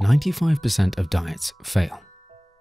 95% of diets fail.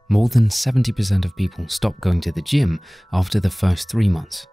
More than 70% of people stop going to the gym after the first three months.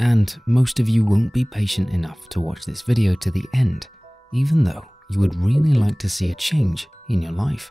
And most of you won't be patient enough to watch this video to the end, even though you would really like to see a change in your life.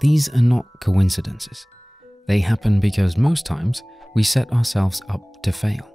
These are not coincidences. They happen because most times we set ourselves up to fail.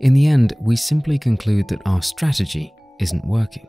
In the end, we simply conclude that our strategy isn't working.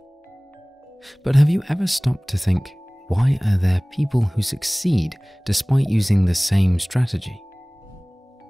But have you ever stopped to think, why are there people who succeed despite using the same strategy?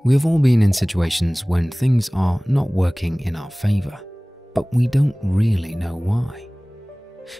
We have all been in situations when things are not working in our favor, but we don't really know why.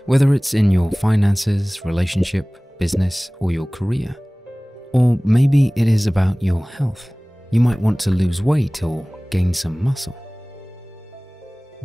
Whether it's in your finances, relationship, business, or your career. Or maybe it is about your health. You might want to lose weight or gain some muscle.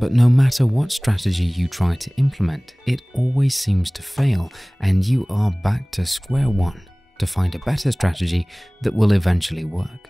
But no matter what strategy you try to implement, it always seems to fail, and you are back to square one to find a better strategy that will eventually work.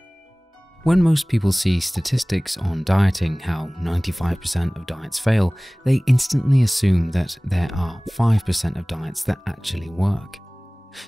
When most people see statistics on dieting how 95% of diets fail, they instantly assume that there are 5% of diets that actually work.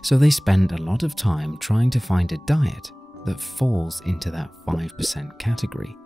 So they spend a lot of time trying to find a diet that falls into that 5% category.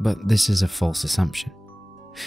But this is a false assumption.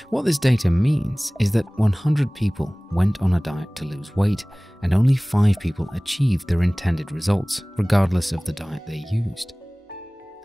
What this data means is that 100 people went on a diet to lose weight and only 5 people achieved their intended results, regardless of the diet they used.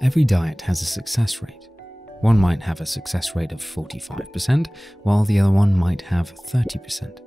Every diet has a success rate. One might have a success rate of 45%, while the other one might have 30%.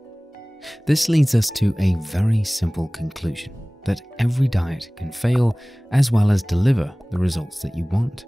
This leads us to a very simple conclusion that every diet can fail as well as deliver the results that you want.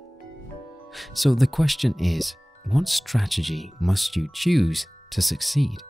So the question is, what strategy must you choose to succeed?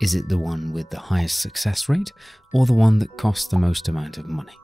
Is it the one with the highest success rate or the one that costs the most amount of money?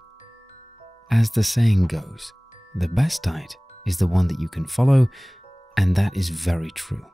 As the saying goes, the best diet is the one that you can follow, and that is very true.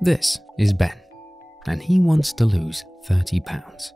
This is Ben, and he wants to lose 30 pounds.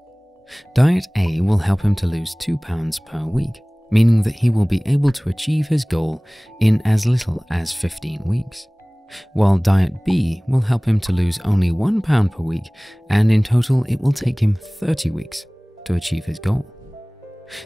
Diet A will help him to lose 2 pounds per week, meaning that he will be able to achieve his goal in as little as 15 weeks while Diet B will help him to lose only one pound per week, and in total it will take him 30 weeks to achieve his goal.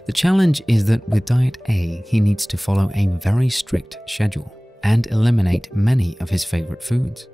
The challenge is that with Diet A, he needs to follow a very strict schedule and eliminate many of his favorite foods.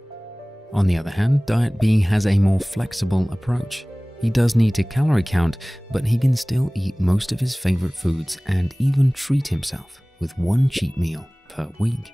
On the other hand, Diet B has a more flexible approach. He does need to calorie count, but he can still eat most of his favorite foods and even treat himself with one cheat meal per week.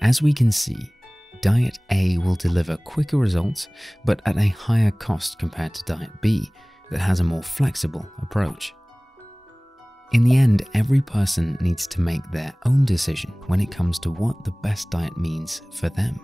As we can see, Diet A will deliver quicker results, but at a higher cost compared to Diet B that has a more flexible approach. In the end, every person needs to make their own decision when it comes to what the best diet means for them.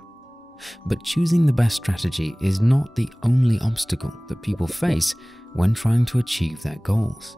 But choosing the best strategy is not the only obstacle that people face when trying to achieve their goals,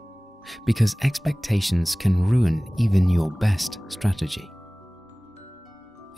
because expectations can ruin even your best strategy.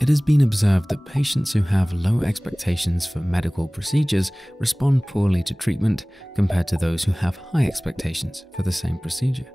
It has been observed that patients who have low expectations for medical procedures respond poorly to treatment compared to those who have high expectations for the same procedure.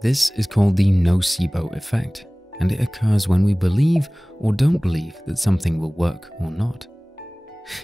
This is called the nocebo effect, and it occurs when we believe or don't believe that something will work or not.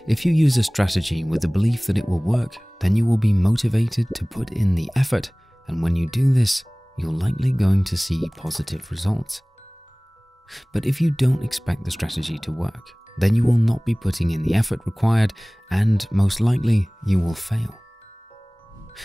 If you use a strategy with the belief that it will work, then you will be motivated to put in the effort, and when you do this, you're likely going to see positive results. But if you don't expect the strategy to work, then you will not be putting in the effort required and most likely you will fail.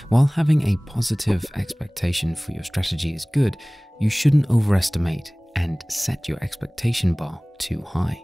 While having a positive expectation for your strategy is good, you shouldn't overestimate and set your expectation bar too high.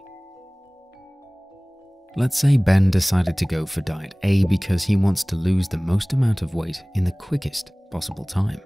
Let's say Ben decided to go for diet A because he wants to lose the most amount of weight in the quickest possible time.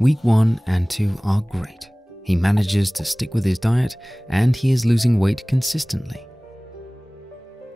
Week 1 and 2 are great, he manages to stick with his diet and he is losing weight consistently.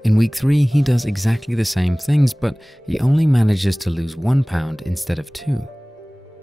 In week 3, he does exactly the same things, but he only manages to lose 1 pound instead of 2.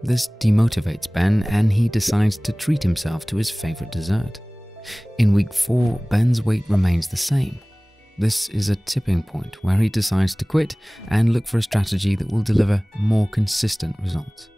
This demotivates Ben and he decides to treat himself to his favorite dessert. In week 4, Ben's weight remains the same. This is a tipping point where he decides to quit and look for a strategy that will deliver more consistent results.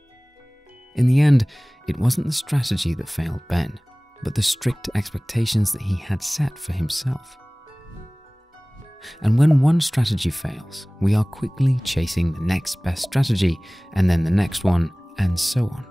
In the end, it wasn't the strategy that failed Ben, but the strict expectations that he had set for himself. And when one strategy fails, we are quickly chasing the next best strategy and then the next one, and so on.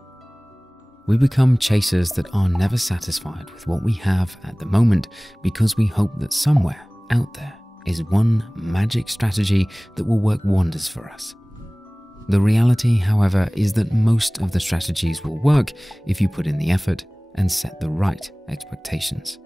We become chasers that are never satisfied with what we have at the moment because we hope that somewhere out there is one magic strategy that will work wonders for us. The reality, however, is that most of the strategies will work if you put in the effort and set the right expectations.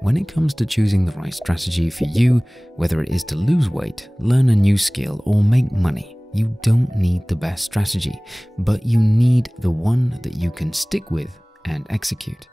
When it comes to choosing the right strategy for you, whether it is to lose weight, learn a new skill, or make money, you don't need the best strategy, but you need the one that you can stick with and execute.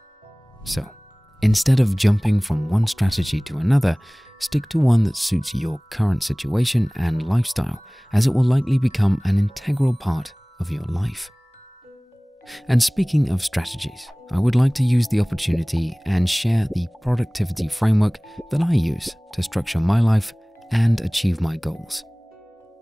So, instead of jumping from one strategy to another, stick to one that suits your current situation and lifestyle, as it will likely become an integral part of your life. And speaking of strategies, I would like to use the opportunity and share the productivity framework that I use to structure my life and achieve my goals.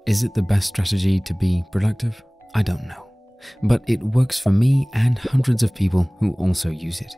Is it the best strategy to be productive? I don't know. But it works for me and hundreds of people who also use it.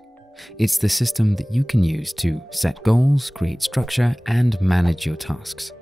It's the system that you can use to set goals, create structure, and manage your tasks.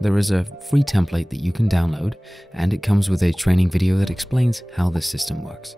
There is a free template that you can download, and it comes with a training video that explains how the system works.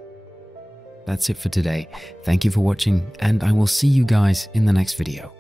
That's it for today. Thank you for watching, and I will see you guys in the next video.